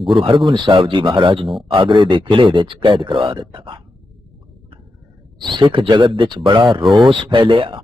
ਗੁਰੂ ਹਰਗੋਬਿੰਦ ਸਾਹਿਬ ਜੀ ਮਹਾਰਾਜ ਨੂੰ ਆਗਰੇ ਦੇ ਕਿਲੇ ਵਿੱਚ ਕੈਦ ਕਰਵਾ ਦਿੱਤਾ। ਸਿੱਖ ਜਗਤ ਵਿੱਚ ਬੜਾ ਰੋਸ ਫੈਲਿਆ।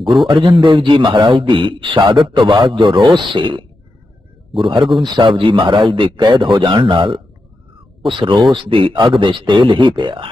ਗੁਰੂ ਅਰਜਨ ਦੇਵ ਜੀ ਮਹਾਰਾਜ ਦੀ ਸ਼ਹਾਦਤ ਤੋਂ ਬਾਅਦ ਜੋ ਰੋਸ ਸੀ ਗੁਰੂ ਹਰਗੋਬਿੰਦ ਸਾਹਿਬ ਜੀ ਮਹਾਰਾਜ ਦੇ ਕੈਦ ਹੋ ਜਾਣ ਨਾਲ ਉਸ ਰੋਸ ਦੀ ਅੱਗ ਵਿੱਚ ਤੇਲ ਹੀ ਪਿਆ।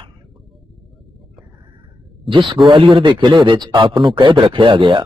ਜਿਸ ਗਵਾਲੀਅਰ ਦੇ ਕਿਲੇ ਵਿੱਚ ਆਪ ਨੂੰ ਕੈਦ ਰੱਖਿਆ ਗਿਆ,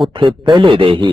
ਉੱਥੇ ਪਹਿਲੇ ਦੇ ਹੀ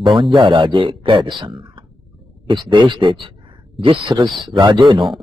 52 ਰਾਜੇ ਕੈਦ ਸਨ। ਇਸ ਦੇਸ਼ ਵਿੱਚ ਜਿਸ ਰਾਜੇ ਨੂੰ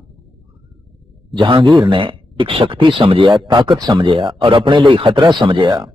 ਜਹਾਂਗੀਰ ਨੇ ਇੱਕ ਸ਼ਕਤੀ ਸਮਝਿਆ, ਤਾਕਤ ਸਮਝਿਆ ਔਰ ਆਪਣੇ ਲਈ ਖਤਰਾ ਸਮਝਿਆ,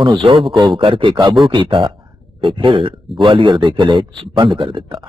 ਉਹਨੂੰ ਜ਼ੋਬ ਕੋਬ ਕਰਕੇ ਕਾਬੂ ਕੀਤਾ ਤੇ ਫਿਰ ਗਵਾਲੀਅਰ ਦੇ ਕਿਲੇ 'ਚ ਬੰਦ ਕਰ ਦਿੱਤਾ।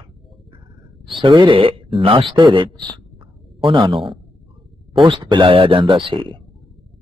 ਸਵੇਰੇ ਨਾਸ਼ਤੇ ਵਿੱਚ ਉਹਨਾਂ ਨੂੰ ਪੋਸਟ ਪਿਲਾਇਆ ਜਾਂਦਾ ਸੀ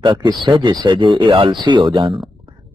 ਤਾਂ ਕਿ ਸਹਿਜੇ ਸਹਿਜੇ ਇਹ ਆਲਸੀ ਹੋ ਜਾਣ,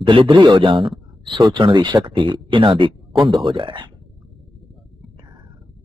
ਦਲਿਦਰੀ ਹੋ ਜਾਣ, ਸੋਚਣ ਦੀ ਸ਼ਕਤੀ ਇਹਨਾਂ ਦੀ ਕੁੰਦ ਹੋ ਜਾਏ।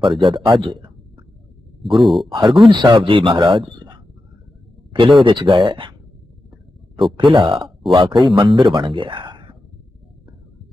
ਪਰ ਜਦ ਅੱਜ ਗੁਰੂ ਹਰਗੋਬਿੰਦ ਸਾਹਿਬ ਜੀ ਮਹਾਰਾਜ ਕਿਲੇ ਵਿੱਚ ਗਏ, ਤਾਂ ਕਿਲਾ ਵਾਕਈ ਮੰਦਿਰ ਬਣ ਗਿਆ।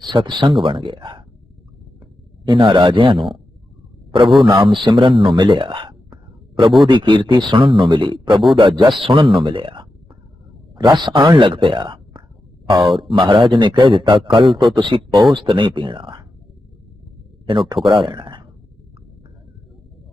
ਸਤਸੰਗ ਬਣ ਗਿਆ। ਇਹਨਾਂ ਰਾਜਿਆਂ ਨੂੰ ਪ੍ਰਭੂ ਨਾਮ ਸਿਮਰਨ ਨੂੰ ਮਿਲਿਆ। ਪ੍ਰਭੂ ਦੀ ਕੀਰਤੀ ਸੁਣਨ ਨੂੰ ਮਿਲੀ। ਪ੍ਰਭੂ ਦਾ ਜਸ ਸੁਣਨ ਨੂੰ ਮਿਲਿਆ। ਰਸ ਆਣ ਲੱਗ ਪਿਆ। ਔਰ ਮਹਾਰਾਜ ਨੇ ਕਹਿ ਦਿੱਤਾ ਕੱਲ ਤੋਂ ਤੁਸੀਂ ਪੋਸਤ ਨਹੀਂ ਪੀਣਾ। ਇਹਨੂੰ ਠੁਕਰਾ ਲੈਣਾ ਹੈ।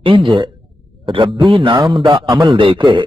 ਇੰਜ ਰੱਬੀ ਨਾਮ ਦਾ ਅਮਲ ਦੇ ਕੇ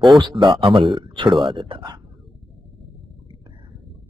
ਪੋਸਤ ਦਾ ਅਮਲ ਛੁਡਵਾ ਦਿੱਤਾ।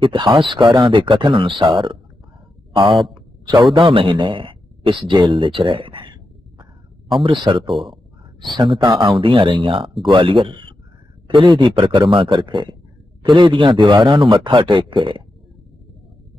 ਇਤਿਹਾਸਕਾਰਾਂ ਦੇ ਕਥਨ ਅਨੁਸਾਰ ਆਪ 14 ਮਹੀਨੇ ਇਸ ਜੇਲ੍ਹ ਵਿੱਚ ਰਹੇ ਨੇ। ਅੰਮ੍ਰਿਤਸਰ ਤੋਂ ਸੰਗਤਾਂ ਆਉਂਦੀਆਂ ਰਹੀਆਂ ਗਵਾਲੀਅਰ ਕਿਲੇ ਦੀ ਪ੍ਰਕਰਮਾ ਕਰਕੇ ਕਿਲੇ ਦੀਆਂ ਦੀਵਾਰਾਂ ਨੂੰ ਮੱਥਾ ਟੇਕ ਕੇ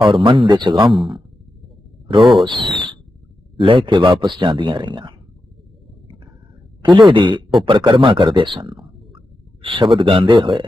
ਔਰ ਮਨ ਵਿੱਚ ਗਮ, ਰੋਸ ਲੈ ਕੇ ਵਾਪਸ ਜਾਂਦੀਆਂ ਰਹੀਆਂ। ਕਿਲੇ ਦੀ ਉਹ ਪ੍ਰਕਰਮਾ ਕਰਦੇ ਸਨ। ਸ਼ਬਦ ਗਾਉਂਦੇ ਹੋਏ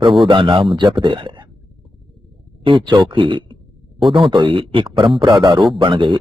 ਪ੍ਰਭੂ ਦਾ ਨਾਮ ਜਪਦੇ ਹੋਏ ਇਹ ਚੌਕੀ ਉਦੋਂ ਤੋਂ ਹੀ ਇੱਕ ਪਰੰਪਰਾ ਦਾ ਰੂਪ ਬਣ ਗਈ।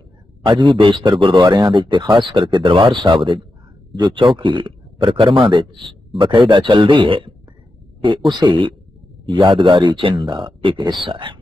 ਅੱਜ ਵੀ ਬੇਸ਼ਤਰ ਗੁਰਦੁਆਰਿਆਂ ਦੇ ਤੇ ਖਾਸ ਕਰਕੇ ਦਰਬਾਰ ਸਾਹਿਬ ਦੇ ਜੋ ਚੌਕੀ ਪ੍ਰਕਰਮਾਂ ਦੇ ਬਕਾਇਦਾ ਚੱਲਦੀ ਹੈ, ਇਹ ਉਸੇ ਯਾਦਗਾਰੀ ਚਿੰਨ੍ਹ ਦਾ ਇੱਕ ਹਿੱਸਾ ਹੈ।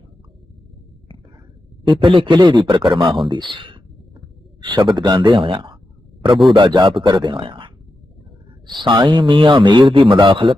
ਇਹ ਪਹਿਲੇ ਕਿਲੇ ਦੀ ਪ੍ਰਕਰਮਾ ਹੁੰਦੀ ਸੀ। ਸ਼ਬਦ ਗਾਉਂਦੇ ਹੋਇਆ, ਪ੍ਰਭੂ ਦਾ ਜਾਪ ਕਰਦੇ ਹੋਇਆ, ਸਾਈਂ ਮੀਆਂ ਮੀਰ ਦੀ ਮਦਾਖਲਤ,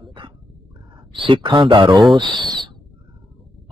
ਸਿੱਖਾਂ ਦਾ ਰੋਸ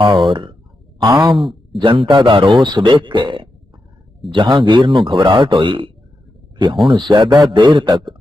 ਔਰ ਆਮ ਜਨਤਾ ਦਾ ਰੋਸ ਵੇਖ ਕੇ ਜਹਾਂਗੀਰ ਨੂੰ ਘਬਰਾਹਟ ਹੋਈ ਕਿ ਹੁਣ ਜ਼ਿਆਦਾ ਦੇਰ ਤੱਕ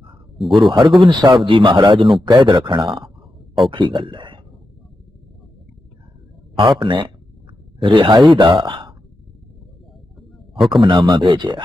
ਗੁਰੂ ਹਰਗੋਬਿੰਦ ਸਾਹਿਬ ਜੀ ਮਹਾਰਾਜ ਨੂੰ ਕੈਦ ਰੱਖਣਾ ਔਖੀ ਗੱਲ ਹੈ। ਆਪ ਨੇ ਰਿਹਾਈ ਦਾ ਹੁਕਮਨਾਮਾ ਭੇਜਿਆ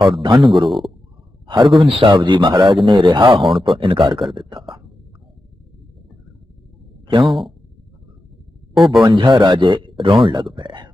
ਔਰ ਧੰਨ ਗੁਰੂ ਹਰਗੋਬਿੰਦ ਸਾਹਿਬ ਜੀ ਮਹਾਰਾਜ ਨੇ ਰਿਹਾ ਹੋਣ ਤੋਂ ਇਨਕਾਰ ਕਰ ਦਿੱਤਾ। ਕਿਉਂ? ਉਹ 52 ਰਾਜੇ ਰੋਣ ਲੱਗ ਪਏ।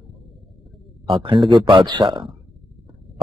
ਆਖਣ ਲਗੇ, ਪਾਤਸ਼ਾਹ,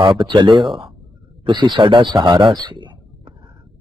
ਆਪ ਚਲੇ ਹੋ ਤੁਸੀਂ ਸਾਡਾ ਸਹਾਰਾ ਸੀ।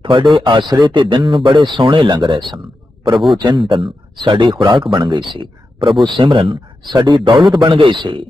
ਤੁਹਾਡੇ ਆਸਰੇ ਤੇ ਦਿਨ ਬੜੇ ਸੋਹਣੇ ਲੰਘ ਰਹੇ ਸਨ। ਪ੍ਰਭੂ ਚਿੰਤਨ ਸਾਡੀ ਖੁਰਾਕ ਬਣ ਗਈ ਸੀ। ਪ੍ਰਭੂ ਸਿਮਰਨ ਸਾਡੀ ਦੌਲਤ ਬਣ ਗਈ ਸੀ।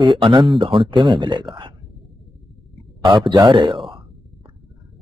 ਇਹ ਆਨੰਦ ਹੁਣ ਕਿਵੇਂ ਮਿਲੇਗਾ? ਆਪ ਜਾ ਰਹੇ ਹੋ।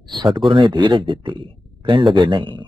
ਸਤਿਗੁਰ ਨੇ ਧੀਰਜ ਦਿੱਤੀ। ਕਹਿਣ ਲੱਗੇ, ਨਹੀਂ,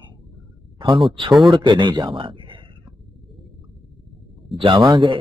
ਤੁਹਾਨੂੰ ਛੋੜ ਕੇ ਨਹੀਂ ਜਾਵਾਂਗੇ। ਜਾਵਾਂਗੇ,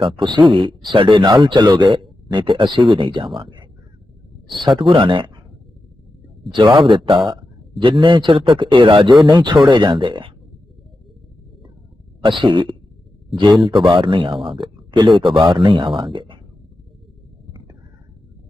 ਤਾਂ ਤੁਸੀਂ ਵੀ ਸਾਡੇ ਨਾਲ ਚਲੋਗੇ, ਨਹੀਂ ਤੇ ਅਸੀਂ ਵੀ ਨਹੀਂ ਜਾਵਾਂਗੇ। ਸਤਿਗੁਰਾਂ ਨੇ ਜਵਾਬ ਦਿੱਤਾ, ਜਿੰਨੇ ਚਿਰ ਤੱਕ ਇਹ ਰਾਜੇ ਨਹੀਂ ਛੋੜੇ ਜਾਂਦੇ, ਅਸੀਂ ਜੇਲ੍ਹ ਤੋਂ ਬਾਹਰ ਨਹੀਂ ਆਵਾਂਗੇ ਕਿਲੇ ਤੋਂ ਬਾਹਰ ਨਹੀਂ ਆਵਾਂਗੇ।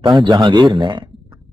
ਤਾਂ ਜਹਾਂਗੀਰ ਨੇ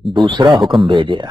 ਦੂਸਰਾ ਹੁਕਮ ਭੇਜਿਆ।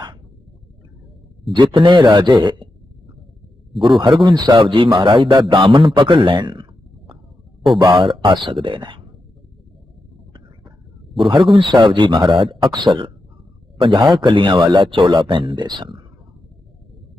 ਜਿਤਨੇ ਰਾਜੇ ਗੁਰੂ ਹਰਗੋਬਿੰਦ ਸਾਹਿਬ ਜੀ ਮਹਾਰਾਜ ਦਾ ਦਾਮਨ ਪਕੜ ਲੈਣ ਉਹ ਬਾਹਰ ਆ ਸਕਦੇ ਨੇ। ਗੁਰੂ ਹਰਗੋਬਿੰਦ ਸਾਹਿਬ ਜੀ ਮਹਾਰਾਜ ਅਕਸਰ 50 ਕਲੀਆਂ ਵਾਲਾ ਚੋਲਾ ਪਹਿਨਦੇ ਸਨ।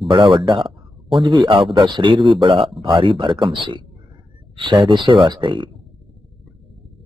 ਬੜਾ ਵੱਡਾ, ਉਂਝ ਵੀ ਆਪ ਦਾ ਸਰੀਰ ਵੀ ਬੜਾ ਭਾਰੀ ਭਰਕਮ ਸੀ। ਸ਼ਾਇਦ ਇਸੇ ਵਾਸਤੇ ਹੀ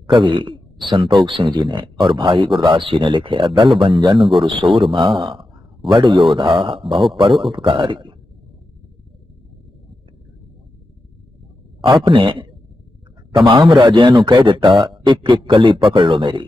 ਕਵੀ ਸੰਤੋਖ ਸਿੰਘ ਜੀ ਨੇ ਔਰ ਭਾਈ ਗੁਰਦਾਸ ਜੀ ਨੇ ਲਿਖਿਆ, ਦਲ ਬੰਜਨ ਗੁਰ ਸੂਰਮਾ, ਵਡ ਯੋਧਾ ਬਹੁ ਪਰ ਉਪਕਾਰੀ। ਆਪਨੇ तमाम ਰਾਜਿਆਂ ਨੂੰ ਕਹਿ ਦਿੱਤਾ ਇੱਕ ਇੱਕ ਕਲੀ ਪਕੜ ਲਓ ਮੇਰੀ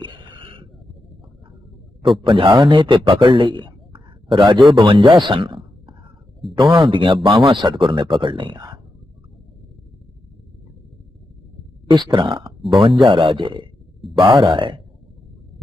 ਤੋ 50 ਨੇ ਤੇ ਪਕੜ ਲਈ ਰਾਜੇ 52 ਸਨ ਦੋਹਾਂ ਦੀਆਂ ਬਾਹਾਂ ਸਤਗੁਰ ਨੇ ਪਕੜ ਲਈਆਂ ਇਸ ਤਰ੍ਹਾਂ 52 ਰਾਜੇ ਬਾਹਰ ਆਏ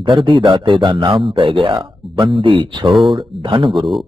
ਦਰਦੀ ਦਾਤੇ ਦਾ ਨਾਮ ਪੈ ਗਿਆ ਬੰਦੀ ਛੋੜ ਧਨ ਗੁਰੂ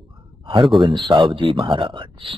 ਹਰਗੋਬਿੰਦ ਸਾਹਿਬ ਜੀ ਮਹਾਰਾਜ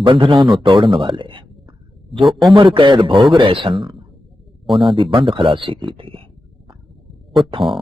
ਬੰਧਨਾਂ ਨੂੰ ਤੋੜਨ ਵਾਲੇ ਜੋ ਉਮਰ ਕੈਦ ਭੋਗ ਰਹੇ ਸਨ, ਉਹਨਾਂ ਦੀ ਬੰਦ ਖਲਾਸੀ ਕੀਤੀ। ਉੱਥੋਂ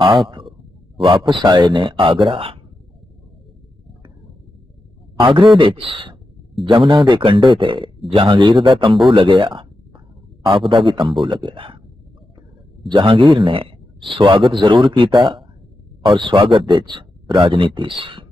ਆਪ ਵਾਪਸ ਆਏ ਨੇ ਆਗਰਾ। ਆਗਰੇ ਵਿੱਚ ਜਮਨਾ ਦੇ ਕੰਢੇ ਤੇ ਜਹਾਂਗੀਰ ਦਾ ਤੰਬੂ ਲੱਗਿਆ। ਆਪ ਦਾ ਵੀ ਤੰਬੂ ਲੱਗਿਆ। ਜਹਾਂਗੀਰ ਨੇ ਸਵਾਗਤ ਜ਼ਰੂਰ ਕੀਤਾ ਔਰ ਸਵਾਗਤ ਵਿੱਚ ਰਾਜਨੀਤੀ ਸੀ।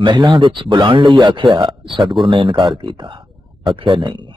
ਮਹਿਲਾ ਵਿੱਚ ਬੁਲਾਉਣ ਲਈ ਆਖਿਆ, ਸਤਿਗੁਰ ਨੇ ਇਨਕਾਰ ਕੀਤਾ। ਆਖਿਆ, ਨਹੀਂ,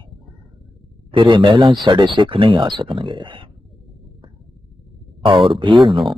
ਤੇਰੇ ਮਹਿਲਾਂ 'ਚ ਸਾਡੇ ਸਿੱਖ ਨਹੀਂ ਆ ਸਕਣਗੇ। ਔਰ ਭੀੜ ਨੂੰ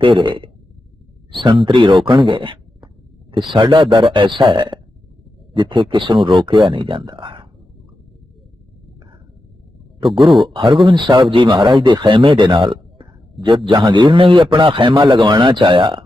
ਤੇਰੇ ਸੰਤਰੀ ਰੋਕਣਗੇ। ਤੇ ਸਾਡਾ ਦਰ ਐਸਾ ਹੈ ਜਿੱਥੇ ਕਿਸ ਨੂੰ ਰੋਕਿਆ ਨਹੀਂ ਜਾਂਦਾ। ਤੋ ਗੁਰੂ ਹਰਗੋਬਿੰਦ ਸਾਹਿਬ ਜੀ ਮਹਾਰਾਜ ਦੇ ਖੈਮੇ ਦੇ ਨਾਲ ਜਦ ਜਹਾਂਗੀਰ ਨੇ ਵੀ ਆਪਣਾ ਖੈਮਾ ਲਗਵਾਉਣਾ ਚਾਹਿਆ,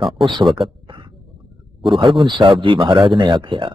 ਤਾਂ ਉਸ ਵਕਤ ਗੁਰੂ ਹਰਗੋਬਿੰਦ ਸਾਹਿਬ ਜੀ ਮਹਾਰਾਜ ਨੇ ਆਖਿਆ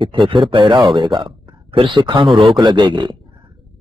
ਇੱਥੇ ਫਿਰ ਪੈਰਾ ਹੋਵੇਗਾ, ਫਿਰ ਸਿੱਖਾਂ ਨੂੰ ਰੋਕ ਲੱਗੇਗੀ।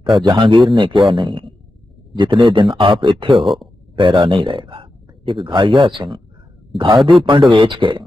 ਤਾਂ ਜਹਾਂਗੀਰ ਨੇ ਕਿਹਾ, ਨਹੀਂ, ਜਿਤਨੇ ਦਿਨ ਆਪ ਇੱਥੇ ਹੋ, ਪੈਰਾ ਨਹੀਂ ਰਹੇਗਾ। ਇੱਕ ਘਾਇਆ ਸਿੰਘ ਘਾ ਦੀ ਪੰਡ ਵੇਚ ਕੇ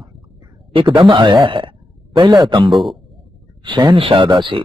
ਇੱਕਦਮ ਆਇਆ ਹੈ। ਪਹਿਲਾ ਤੰਬੂ ਸ਼ਹਿਨशाह ਦਾ ਸੀ।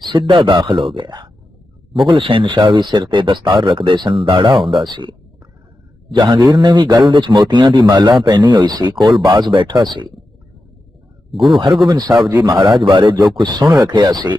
ਸਿੱਧਾ ਦਾਖਲ ਹੋ ਗਿਆ। ਮੁਗਲ ਸ਼ਹਿਨशाह ਵੀ ਸਿਰ ਤੇ ਦਸਤਾਰ ਰੱਖਦੇ ਸਨ, ਦਾੜਾ ਹੁੰਦਾ ਸੀ। ਜਹਾਂਗੀਰ ਨੇ ਵੀ ਗੱਲ ਵਿੱਚ ਮੋਤੀਆਂ ਦੀ ਮਾਲਾ ਪਹਿਨੀ ਹੋਈ ਸੀ, ਕੋਲ ਬਾਜ਼ ਬੈਠਾ ਸੀ। ਗੁਰੂ ਹਰਗੋਬਿੰਦ ਸਾਹਿਬ ਜੀ ਮਹਾਰਾਜ ਬਾਰੇ ਜੋ ਕੁਝ ਸੁਣ ਰੱਖਿਆ ਸੀ,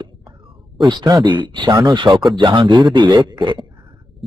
ਉਹ ਇਸ ਤਰ੍ਹਾਂ ਦੀ ਸ਼ਾਨੋ ਸ਼ੌਕਤ ਜਹਾਂਗੀਰ ਦੀ ਵੇਖ ਕੇ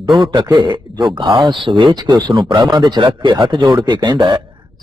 ਦੋ ਟਕੇ ਜੋ ਘਾਸ ਵੇਚ ਕੇ ਉਸ ਨੂੰ ਪ੍ਰਾਮਾਂ ਦੇ ਚ ਰੱਖ ਕੇ ਹੱਥ ਜੋੜ ਕੇ ਕਹਿੰਦਾ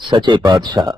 ਸੱਚੇ ਪਾਤਸ਼ਾਹ,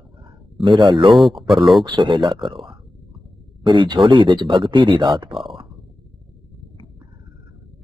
ਮੇਰਾ ਲੋਕ ਪਰਲੋਕ ਸੁਹੇਲਾ ਕਰੋ। ਮੇਰੀ ਝੋਲੀ ਵਿੱਚ ਭਗਤੀ ਦੀ ਰਾਤ ਪਾਓ।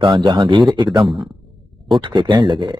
ਤਾਂ ਜਹਾਂਗੀਰ ਇੱਕਦਮ ਉੱਠ ਕੇ ਕਹਿਣ ਲਗੇ,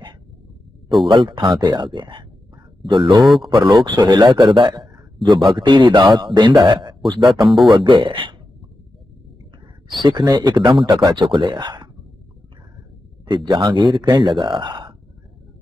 ਤੂੰ ਗਲਤ ਥਾਂ ਤੇ ਆ ਗਿਆ ਜੋ ਲੋਕ ਪਰਲੋਕ ਸੁਹੇਲਾ ਕਰਦਾ ਹੈ ਜੋ ਭਗਤੀ ਦੀ ਦਾਤ ਦਿੰਦਾ ਹੈ ਉਸ ਦਾ ਤੰਬੂ ਅੱਗੇ ਹੈ। ਸਿੱਖ ਨੇ ਇੱਕਦਮ ਟਕਾ ਚੁੱਕ ਲਿਆ। ਤੇ ਜਹਾਂਗੀਰ ਕਹਿਣ ਲਗਾ,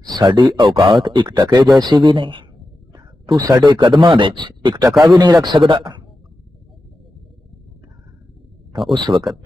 ਸਾਡੀ ਔਕਾਤ ਇੱਕ ਟਕੇ ਜੈਸੀ ਵੀ ਨਹੀਂ। ਤੂੰ ਸਾਡੇ ਕਦਮਾਂ ਵਿੱਚ ਇੱਕ ਟਕਾ ਵੀ ਨਹੀਂ ਰੱਖ ਸਕਦਾ। ਤਾਂ ਉਸ ਵਕਤ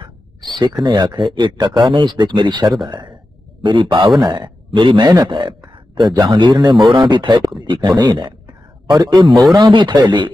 ਸਿੱਖ ਨੇ ਆਖਿਆ, ਇਹ ਟਕਾ ਨਹੀਂ, ਇਸ ਵਿੱਚ ਮੇਰੀ ਸ਼ਰਧਾ ਹੈ, ਮੇਰੀ ਭਾਵਨਾ ਹੈ, ਮੇਰੀ ਮਿਹਨਤ ਹੈ। ਤਾਂ ਜਹਾਂਗੀਰ ਨੇ ਮੋਹਰਾਂ ਦੀ ਥੈਪ ਦਿੱਤੀ ਕਿ ਨਹੀਂ ਨੇ ਔਰ ਇਹ ਮੋਹਰਾਂ ਦੀ ਥੈਲੀ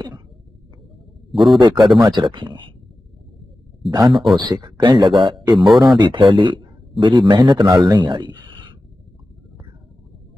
ਗੁਰੂ ਦੇ ਕਦਮਾਂ 'ਚ ਰੱਖੀ। ਧਨ ਉਹ ਸਿੱਖ ਕਹਿਣ ਲਗਾ, ਇਹ ਮੋਹਰਾਂ ਦੀ ਥੈਲੀ ਮੇਰੀ ਮਿਹਨਤ ਨਾਲ ਨਹੀਂ ਆਈ।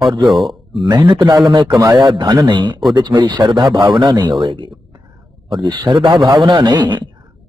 ਔਰ ਜੋ ਮਿਹਨਤ ਨਾਲ ਮੈਂ ਕਮਾਇਆ, ਧਨ ਨਹੀਂ, ਉਹਦੇ 'ਚ ਮੇਰੀ ਸ਼ਰਧਾ ਭਾਵਨਾ ਨਹੀਂ ਹੋਵੇਗੀ। ਔਰ ਜੇ ਸ਼ਰਧਾ ਭਾਵਨਾ ਨਹੀਂ,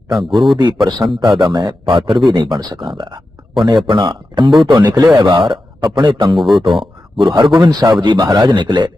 ਤਾਂ ਗੁਰੂ ਦੀ ਪ੍ਰਸੰਨਤਾ ਦਾ ਮੈਂ ਪਾਤਰ ਵੀ ਨਹੀਂ ਬਣ ਸਕਾਂਗਾ। ਉਹਨੇ ਆਪਣਾ ਤੰਬੂ ਤੋਂ ਨਿਕਲਿਆ ਬਾਹਰ, ਆਪਣੇ ਤੰਬੂ ਤੋਂ ਗੁਰੂ ਹਰਗੋਬਿੰਦ ਸਾਹਿਬ ਜੀ ਮਹਾਰਾਜ ਨਿਕਲੇ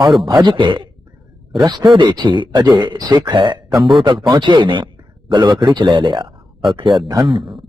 ਔਰ ਭਜ ਕੇ ਰਸਤੇ ਦੇ ਛੀ ਅਜੇ ਸਿੱਖ ਹੈ, ਤੰਬੂ ਤੱਕ ਪਹੁੰਚਿਆ ਹੀ ਨਹੀਂ। ਗਲਵਕੜੀ ਚ ਲੈ ਲਿਆ। ਆਖਿਆ, ਧਨ।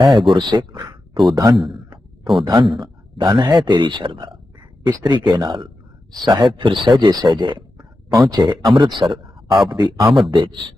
ਐ ਗੁਰਸਿੱਖ ਤੂੰ ਧਨ ਤੂੰ ਧਨ ਧਨ ਹੈ ਤੇਰੀ ਸ਼ਰਧਾ। ਇਸ ਤਰੀਕੇ ਨਾਲ ਸਾਹਿਬ ਫਿਰ ਸਹਜੇ ਸਹਜੇ ਪਹੁੰਚੇ ਅੰਮ੍ਰਿਤਸਰ, ਆਪ ਦੀ ਆਮਦ ਦੇ ਵਿੱਚ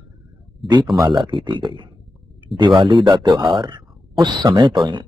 ਦੀਪਮਾਲਾ ਕੀਤੀ ਗਈ। ਦੀਵਾਲੀ ਦਾ ਤਿਉਹਾਰ ਉਸ ਸਮੇਂ ਤੋਂ ਹੀ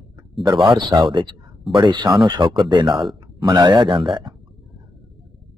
ਦਰਬਾਰ ਸਾਹਿਬ ਦੇ ਵਿੱਚ ਬੜੇ ਸ਼ਾਨੋ ਸ਼ੌਕਤ ਦੇ ਨਾਲ ਮਨਾਇਆ ਜਾਂਦਾ ਹੈ।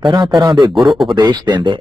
ਤਰ੍ਹਾਂ ਤਰ੍ਹਾਂ ਦੇ ਗੁਰੂ ਉਪਦੇਸ਼ ਦਿੰਦੇ,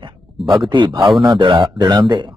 ਭਗਤੀ ਭਾਵਨਾ ਦਿਲਾ- ਦਿਲਾਉਂਦੇ।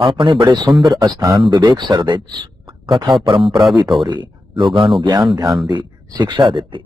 ਆਪਣੇ ਬੜੇ ਸੁੰਦਰ ਅਸਥਾਨ ਵਿਵੇਕ ਸਰ ਦੇ ਵਿੱਚ ਕਥਾ ਪਰੰਪਰਾ ਵੀ ਤੋਰੀ, ਲੋਕਾਂ ਨੂੰ ਗਿਆਨ ਧਿਆਨ ਦੀ ਸਿੱਖਿਆ ਦਿੱਤੀ।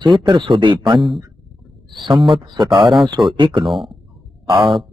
ਚੇਤਰ ਸੁਦੀ ਪੰਜ, ਸੰਮਤ 1701 ਨੂੰ ਆਪ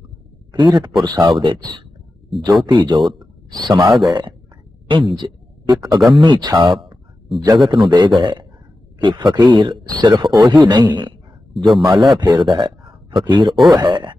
ਕੀਰਤਪੁਰ ਸਾਹਿਬ ਦੇ ਵਿੱਚ ਜੋਤੀ ਜੋਤ ਸਮਾ ਗਏ। ਇੰਜ ਇੱਕ ਅਗੰਮੀ ਛਾਪ ਜਗਤ ਨੂੰ ਦੇ ਗਏ। ਕਿ ਫਕੀਰ ਸਿਰਫ ਉਹੀ ਨਹੀਂ, ਜੋ ਮਾਲਾ ਫੇਰਦਾ ਹੈ, ਫਕੀਰ ਉਹ ਹੈ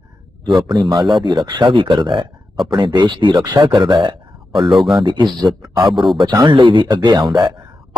ਜੋ ਆਪਣੀ ਮਾਲਾ ਦੀ ਰੱਖਿਆ ਵੀ ਕਰਦਾ ਹੈ, ਆਪਣੇ ਦੇਸ਼ ਦੀ ਰੱਖਿਆ ਕਰਦਾ ਹੈ ਔਰ ਲੋਕਾਂ ਦੀ ਇੱਜ਼ਤ, ਆਬਰੂ ਬਚਾਉਣ ਲਈ ਵੀ ਅੱਗੇ ਆਉਂਦਾ ਹੈ।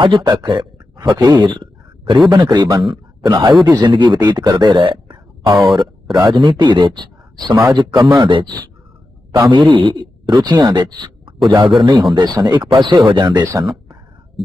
ਅੱਜ ਤੱਕ ਫਕੀਰ ਕਰੀਬਨ ਕਰੀਬਨ ਤਨਹਾਈ ਦੀ ਜ਼ਿੰਦਗੀ ਬਤੀਤ ਕਰਦੇ ਰਹੇ ਔਰ ਰਾਜਨੀਤੀ ਦੇ ਵਿੱਚ, ਸਮਾਜ ਕੰਮਾਂ ਦੇ ਵਿੱਚ, ਤਾਮੀਰੀ ਰੁਚੀਆਂ ਦੇ ਵਿੱਚ ਉਜਾਗਰ ਨਹੀਂ ਹੁੰਦੇ ਸਨ, ਇੱਕ ਪਾਸੇ ਹੋ ਜਾਂਦੇ ਸਨ।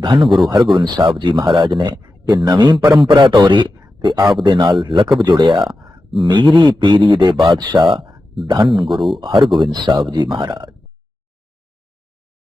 ਧੰਨ ਗੁਰੂ ਹਰਗੋਬਿੰਦ ਸਾਹਿਬ ਜੀ ਮਹਾਰਾਜ ਨੇ ਇਹ ਨਵੀਂ ਪਰੰਪਰਾ ਤੋਰੀ ਤੇ ਆਪ ਦੇ ਨਾਲ ਲਕਬ ਜੁੜਿਆ ਮੀਰੀ ਪੀਰੀ ਦੇ ਬਾਦਸ਼ਾਹ ਧੰਨ ਗੁਰੂ ਹਰਗੋਬਿੰਦ ਸਾਹਿਬ ਜੀ ਮਹਾਰਾਜ।